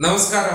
ನಮಸ್ಕಾರ.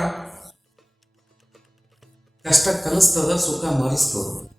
ಕಷ್ಟ ಕಲಿಸ್ತದ ಸುಖ ಮರಿಸ್ತದ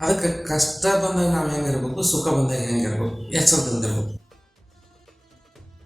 ಅದಕ್ಕೆ ಕಷ್ಟ ಬಂದಾಗ ನಾವು ಹೆಂಗಿರ್ಬೇಕು, ಸುಖ ಬಂದಾಗ ಹೆಂಗಿರ್ಬೇಕು ಎಚ್ಚರದಿಂದಿರ್ಬೇಕು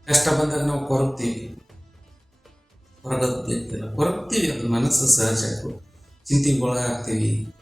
ಕಷ್ಟ ಬಂದಾಗ ನಾವು ಕೊರಗ್ತೀವಿ ಕೊರಗತ್ತಿಲ್ಲ ಕೊರಗ್ತೀವಿ ಅದು ಮನಸ್ಸು ಸಹಜ. ಚಿಂತೆಗೆ ಒಳಗಾಗ್ತೀವಿ.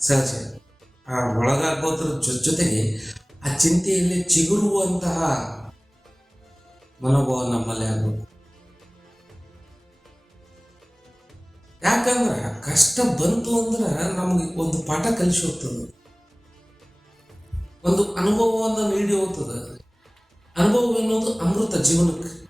ಸಹಜ. ಆ ಒಳಗಾಗೋದ್ರ ಜೊ- ಜೊತೆಗೆ ಆ ಚಿಂತೆಯಲ್ಲಿ ಚಿಗುರುವಂತಹ ಮನೋಭಾವ ನಮ್ಮಲ್ಲೇ ಆಗಬೇಕು. ಯಾಕಂದ್ರೆ ಕಷ್ಟ ಬಂತು ಅಂದ್ರೆ ನಮಗೆ ಒಂದು ಪಾಠ ಕಲಿಸಿ ಹೋಗ್ತದೆ ಒಂದು ಅನುಭವವನ್ನು ನೀಡಿ ಹೋಗ್ತದೆ ಅನುಭವ ಎನ್ನುವುದು ಅಮೃತ ಜೀವನಕ್ಕೆ.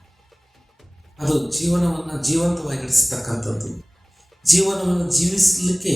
ಅದು ಜೀವನವನ್ನು ಜೀವಂತವಾಗಿಡಿಸ್ತಕ್ಕಂಥದ್ದು ಜೀವನವನ್ನು ಜೀವಿಸಲಿಕ್ಕೆ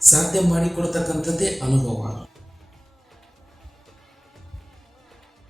ಸಾಧ್ಯ ಮಾಡಿಕೊಡ್ತಕ್ಕಂಥದ್ದೇ ಅನುಭವ.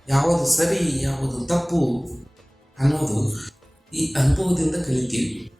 ಯಾವುದು ಸರಿ, ಯಾವುದು ತಪ್ಪು ಅನ್ನೋದು ಈ ಅನುಭವದಿಂದ ಕಲಿತೀವಿ.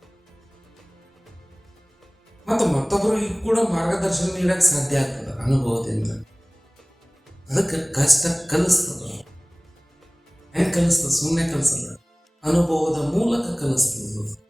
ಮತ್ತು ಮತ್ತೊಬ್ಬರಿಗೆ ಕೂಡ ಮಾರ್ಗದರ್ಶನ ನೀಡಕ್ಕೆ ಸಾಧ್ಯ ಆಗ್ತದೆ. ಅನುಭವದಿಂದ. ಅದಕ್ಕೆ ಕಷ್ಟ ಕಲಿಸ್ತದ. ಹೆಂಗ್ ಕಲಿಸ್ತದ? ಸುಮ್ಮನೆ ಕಲಿಸಲ್ಲ. ಅನುಭವದ ಮೂಲಕ ಕಲಿಸ್ತದ.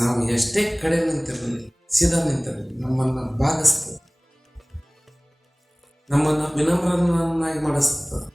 ನಾವು ಎಷ್ಟೇ ಕಡೆ ನಿಂತಿರಲಿ, ಸೀದಾ ನಿಂತಿರಲಿ, ನಮ್ಮನ್ನ ಭಾಗಿಸ್ತದೆ ನಮ್ಮನ್ನ ವಿನಮ್ರನನ್ನಾಗಿ ಮಾಡಿಸ್ತದ.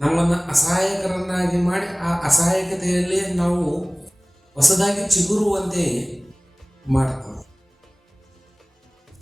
ನಮ್ಮನ್ನ ಅಸಹಾಯಕರನ್ನಾಗಿ ಮಾಡಿ ಆ ಅಸಹಾಯಕತೆಯಲ್ಲಿ ನಾವು ಹೊಸದಾಗಿ ಚಿಗುರುವಂತೆ ಮಾಡ್ತಾರೆ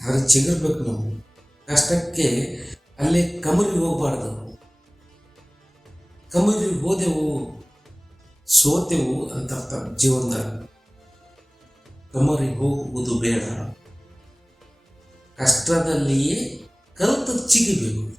ಆದರೆ ಚಿಗುರ್ಬೇಕು ನಾವು. ಕಷ್ಟಕ್ಕೆ ಅಲ್ಲೇ ಕಮರಿ ಹೋಗಬಾರ್ದು. ಕಮರಿ ಹೋದೆವು, ಸೋತೆವು ಅಂತ ಅರ್ಥ ಜೀವನದಾಗ ಕಮರಿ ಹೋಗುವುದು ಬೇಡ. ಕಷ್ಟದಲ್ಲಿಯೇ ಕಲಿತು ಚಿಗಿಬೇಕು.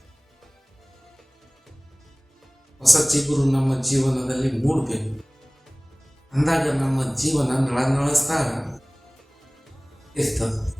ಹೊಸ ಚಿಗುರು ನಮ್ಮ ಜೀವನದಲ್ಲಿ ಮೂಡಬೇಕು. ಅಂದಾಗ ನಮ್ಮ ಜೀವನ ನಳನಳಿಸ್ತಾ ಇರ್ತದೆ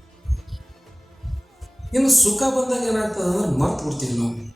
ಇನ್ನು ಸುಖ ಬಂದಾಗ ಏನಾಗ್ತದೆ ಅಂದ್ರೆ ಮರ್ತು ಬಿಡ್ತೀವಿ ನಾವು.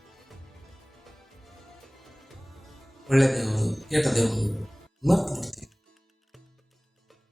ಒಳ್ಳೆದೇವರು ಕೆಟ್ಟದೇವರು ಮರ್ತು ಬಿಡ್ತೀವಿ.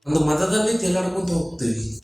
ಒಂದು ಮತದಲ್ಲಿ ತೇಲಾಡ್ಕೊಂತ ಹೋಗ್ತೀವಿ.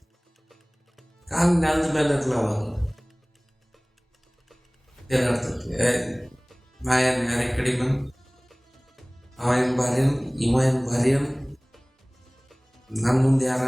ಕಾಲು ನೆಲದ ಮೇಲೆ ಇರಲ್ಲ ಅವಾಗ. ತೇಲಾಡ್ತಿರ್ತೀವಿ ನಾ ಏನು ಯಾರೇ ಕಡಿಮೆ. ಅವ ಏನು ಭಾರಿ ಇವ ಏನು ಭಾರ್ಯನ್ ನನ್ನ ಮುಂದೆ ಯಾರ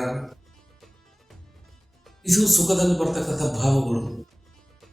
ಇದು ಸುಖದಲ್ಲಿ ಬರ್ತಕ್ಕಂಥ ಭಾವಗಳು.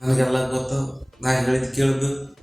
ನನಗೆಲ್ಲ ಗೊತ್ತು. ನಾ ಹೇಳಿದ್ ಕೇಳಿದ್ದು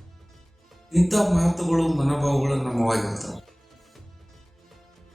ಇಂಥ ಮಾತುಗಳು, ಮನೋಭಾವಗಳು ನಮ್ಮವಾಗಿರ್ತವೆ.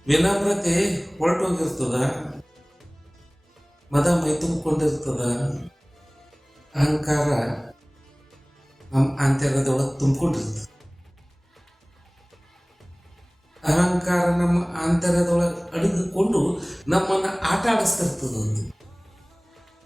ವಿನಮ್ರತೆ ಹೊರಟೋಗಿರ್ತದ? ಮದ ಮೈ ತುಂಬಿಕೊಂಡಿರ್ತದ ಅಹಂಕಾರ ನಮ್ಮ ಅಂತ್ಯದೊಳಗೆ ತುಂಬಿಕೊಂಡಿರ್ತದೆ. ಅಹಂಕಾರ ನಮ್ಮ ಆಂತರ್ಯದೊಳಗೆ ಅಡಗಿಕೊಂಡು ನಮ್ಮನ್ನು ಆಟ ಆಡಿಸ್ತಿರ್ತದ ಅದು.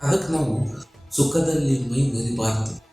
ಅದಕ್ಕೆ ನಾವು ಸುಖದಲ್ಲಿ ಮೈ ಮರಿಬಾರ್ದು.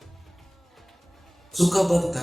ಸುಖ ಬಂತ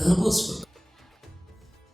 ಅನುಭವಿಸ್ಬೇಕು.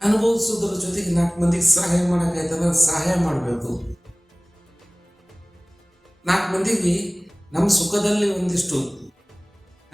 ಅನುಭವಿಸೋದ್ರ ಜೊತೆಗೆ ನಾಲ್ಕು ಮಂದಿಗೆ ಸಹಾಯ ಮಾಡೋಕ್ಕಾಯ್ತಂದ್ರೆ ಸಹಾಯ ಮಾಡಬೇಕು. ನಾಲ್ಕು ಮಂದಿಗೆ ನಮ್ಮ ಸುಖದಲ್ಲಿ ಒಂದಿಷ್ಟು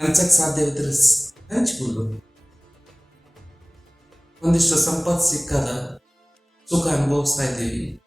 ಹಂಚಕ್ಕೆ ಸಾಧ್ಯವಿದ್ರೆ ಹಂಚ್ಕೊಳ್ಬೇಕು ಒಂದಿಷ್ಟು ಸಂಪತ್ತು ಸಿಕ್ಕದ ಸುಖ ಅನುಭವಿಸ್ತಾ ಇದ್ದೀವಿ.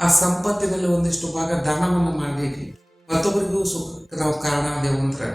ಆ ಸಂಪತ್ತಿನಲ್ಲಿ ಒಂದಿಷ್ಟು ಭಾಗ ದಾನವನ್ನು ಮಾಡಲಿಕ್ಕೆ ಮತ್ತೊಬ್ಬರಿಗೂ ಸುಖ ಕಾರಣ ಆದೆವು ಅಂದ್ರೆ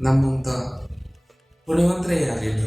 ನಮ್ಮಂತ ಪುಣ್ಯವಂತರೇ ಯಾರಿಲ್ಲ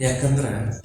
ಯಾಕಂದ್ರೆ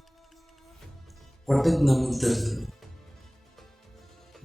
ಕೊಟ್ಟದ್ದು ನಮ್ಮದಿರ್ತದೆ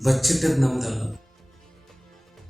ಬಚ್ಚಿಟ್ಟದ್ದು ನಮ್ದಲ್ಲ.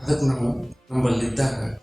ಅದಕ್ಕೆ ನಾವು ನಮ್ಮಲ್ಲಿದ್ದಾಗ,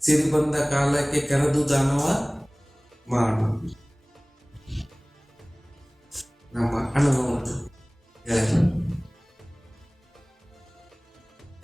ಸಿರಿ ಬಂದ ಕಾಲಕ್ಕೆ ಕರೆದು ದಾನವ ಮಾಡು ನಮ್ಮ ಅಣ್ಣನವರು ಹೇಳ್ಯಾರ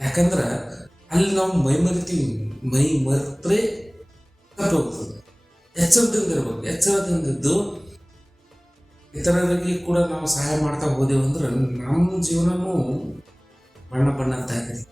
ಯಾಕಂದ್ರೆ ಅಲ್ಲಿ ನಾವು ಮೈ ಮರಿತೀವಿ ಮೈ ಮರೆತ್ರೆ ತಪ್ಪೋಗ್ತದೆ ಎಚ್ಚರದಿಂದ ಇರ್ಬೇಕು ಇತರರಿಗೆ ಕೂಡ ನಾವು ಸಹಾಯ ಮಾಡ್ತಾ ಹೋದೆವು ಅಂದ್ರೆ ನಮ್ಮ ಜೀವನನೂ ಬಣ್ಣ ಬಣ್ಣ ಅಂತ ಇದೆ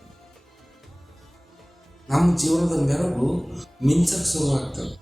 ನಮ್ಮ ಜೀವನದ ಮೆರಗು ಮಿಂಚಕ್ಕೆ ಶುರುವಾಗ್ತದೆ.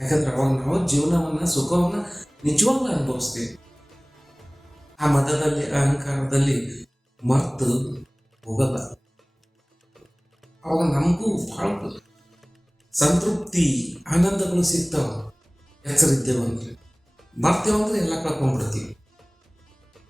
ಯಾಕಂದ್ರೆ ಅವಾಗ ನಾವು ಜೀವನವನ್ನ, ಸುಖವನ್ನ ನಿಜವಾಗ್ಲೂ ಅನುಭವಿಸ್ತೀವಿ. ಆ ಮತದಲ್ಲಿ ಅಹಂಕಾರದಲ್ಲಿ ಮರ್ತು ಹೋಗಲ್ಲ. ಅವಾಗ ನಮಗೂ ಬಹಳ ಸಂತೃಪ್ತಿ, ಆನಂದಗಳು ಸಿಗ್ತಾವ. ಎಚ್ಚರಿದ್ದೇವೆ ಅಂದ್ರೆ. ಮರ್ತೇವೆ ಅಂದ್ರೆ ಎಲ್ಲ ಕಳ್ಕೊಂಡ್ಬಿಡ್ತೀವಿ.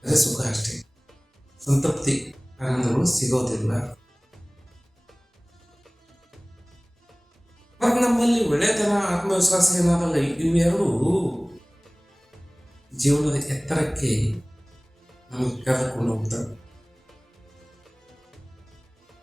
ಅದೇ ಸುಖ ಅಷ್ಟೇ. ಸಂತೃಪ್ತಿ, ಆನಂದಗಳು ಸಿಗೋದಿಲ್ಲ. ನಮ್ಮಲ್ಲಿ ಒಳ್ಳೆತನ, ಆತ್ಮವಿಶ್ವಾಸ ಏನಾದಲ್ಲ ಇವೆರಡು ಜೀವನದ ಎತ್ತರಕ್ಕೆ ನಮಗೆ ಕರೆದುಕೊಂಡು ಹೋಗ್ತವೆ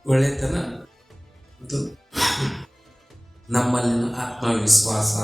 ಒಳ್ಳೆತನ ಮತ್ತು ನಮ್ಮಲ್ಲಿನ ಆತ್ಮವಿಶ್ವಾಸ.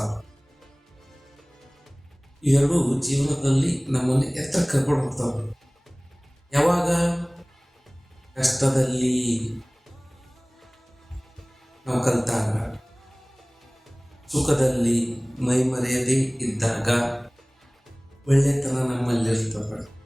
ಇವೆರಡೂ ಜೀವನದಲ್ಲಿ ನಮ್ಮನ್ನು ಎತ್ತರ ಕರ್ಕೊಂಡು ಹೋಗ್ತವೆ ಯಾವಾಗ? ಕಷ್ಟದಲ್ಲಿ. ನಾವು ಕಲಿತಾಗ. ಸುಖದಲ್ಲಿ ಮೈ ಮರೆಯದೇ ಇದ್ದಾಗ. ಒಳ್ಳೆತನ ನಮ್ಮಲ್ಲಿರ್ತದೆ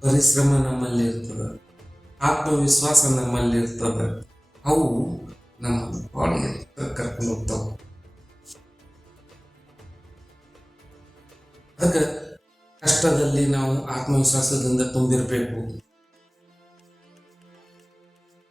ಪರಿಶ್ರಮ ನಮ್ಮಲ್ಲಿರ್ತದೆ ಆತ್ಮವಿಶ್ವಾಸ ನಮ್ಮಲ್ಲಿರ್ತದೆ ಅವು ನಮ್ಮ ಬಾಳಿಗೆ ಕರ್ಕೊಂಡು ಹೋಗ್ತಾವ. ಅದಕ್ಕೆ ಕಷ್ಟದಲ್ಲಿ ನಾವು ಆತ್ಮವಿಶ್ವಾಸದಿಂದ ತುಂಬಿರಬೇಕು.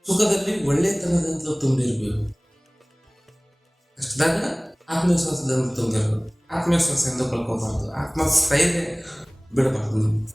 ಸುಖದಲ್ಲಿ ಒಳ್ಳೆತನದಿಂದ ತುಂಬಿರಬೇಕು. ಕಷ್ಟದಾಗ ಆತ್ಮವಿಶ್ವಾಸದಿಂದ ತುಂಬಿರಬೇಕು ಆತ್ಮವಿಶ್ವಾಸದಿಂದ ಕಳ್ಕೊಬಾರ್ದು ಆತ್ಮಸ್ಥೈರ್ಯ ಬಿಡಬಾರ್ದು.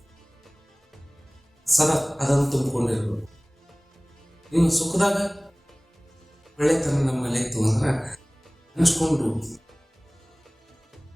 ಸದಾ ಅದನ್ನು ತುಂಬಿಕೊಂಡಿರ್ಬೇಕು. ಇನ್ನು ಸುಖದಾಗ ಒಳ್ಳೆತನ ನಮ್ಮಲ್ಲಿ ಇತ್ತು ಅಂದ್ರೆ ಅನಿಸ್ಕೊಂಡು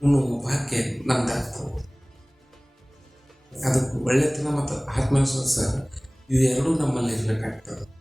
ಇನ್ನು ಭಾಗ್ಯ ನಮ್ದಾಗ್ತವೆ ಅದಕ್ಕೆ ಒಳ್ಳೆತನ ಮತ್ತು ಆತ್ಮವಿಶ್ವಾಸ ಇವೆರಡೂ ನಮ್ಮಲ್ಲಿ ಇರ್ಬೇಕಾಗ್ತದೆ.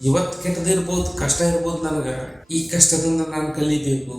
ಇವತ್ತು ಕೆಟ್ಟದಿರ್ಬೋದು ಕಷ್ಟ ಇರ್ಬೋದು ನನಗೆ. ಈ ಕಷ್ಟದಿಂದ ನಾನು ಕಲಿಬೇಕು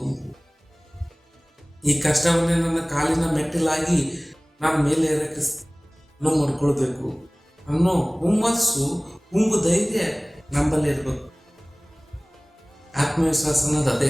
ಈ ಕಷ್ಟವನ್ನೇ ನನ್ನ ಕಾಲಿನ ಮೆಟ್ಟಿಲಾಗಿ ನಾನು ಮೇಲೆ ಏರಕ್ಕೆ ಮಾಡ್ಕೊಳ್ಬೇಕು ಅನ್ನೋ ಹುಮ್ಮಸ್ಸು, ಹುಂಬು ಧೈರ್ಯ ನಮ್ಮಲ್ಲಿ ಇರ್ಬೇಕು. ಆತ್ಮವಿಶ್ವಾಸ ಅನ್ನೋದು ಅದೇ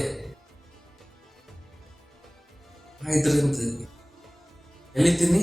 ಇದರಿಂದ ಎಲ್ಲಿದ್ದೀನಿ?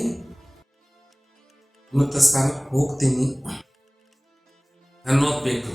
ಉನ್ನತ ಸ್ಥಾನಕ್ಕೆ ಹೋಗ್ತೀನಿ. ಅನ್ನೋದು ಬೇಕು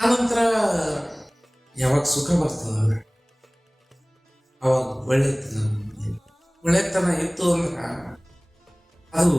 ಆನಂತರ ಯಾವಾಗ ಸುಖ ಬರ್ತದ ಅವಾಗ ಒಳ್ಳೆತನ ಒಳ್ಳೆತನ ಇತ್ತು ಅಂದ್ರೆ ಅದು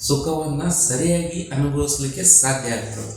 ಸುಖವನ್ನ ಸರಿಯಾಗಿ ಅನುಭವಿಸ್ಲಿಕ್ಕೆ ಸಾಧ್ಯ ಆಗ್ತದೆ.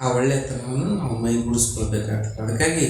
ಆ ಒಳ್ಳೆತನವನ್ನು ನಾವು ಮೈಗೂಡಿಸ್ಕೊಳ್ಬೇಕಾಗ್ತದೆ ಅದಕ್ಕಾಗಿ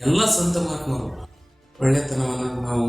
ಎಲ್ಲ ಸಂತ ಮಹಾತ್ಮರು ಒಳ್ಳೆತನವನ್ನು ನಾವು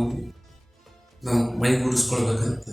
ನಾವು ಮೈಗೂಡಿಸ್ಕೊಳ್ಬೇಕಂತ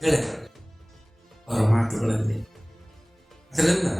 ಹೇಳಿದ್ದಾರೆ ಅವರ ಮಾತುಗಳಲ್ಲಿ ಅದರಿಂದ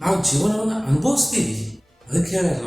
ನಾವು ಜೀವನವನ್ನು ಅನುಭವಿಸ್ತೀವಿ. ಅದಕ್ಕೆ ಹೇಳ್ಯಾರ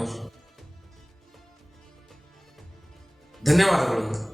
ಧನ್ಯವಾದಗಳು.